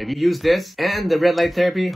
If you use this and the red light therapy,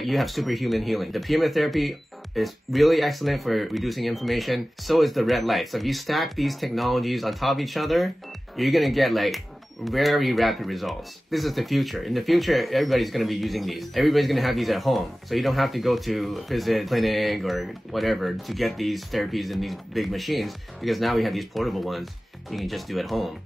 you have superhuman healing. The PEMF therapy is really excellent for reducing inflammation. So is the red light. So if you stack these technologies on top of each other, you're gonna get like very rapid results. This is the future. In the future, everybody's going to be using these. Everybody's going to have these at home. So you don't have to go to a visit clinic or whatever to get these therapies in these big machines because now we have these portable ones you can just do at home.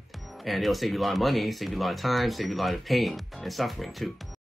And it'll save you a lot of money, save you a lot of time, save you a lot of pain and suffering too.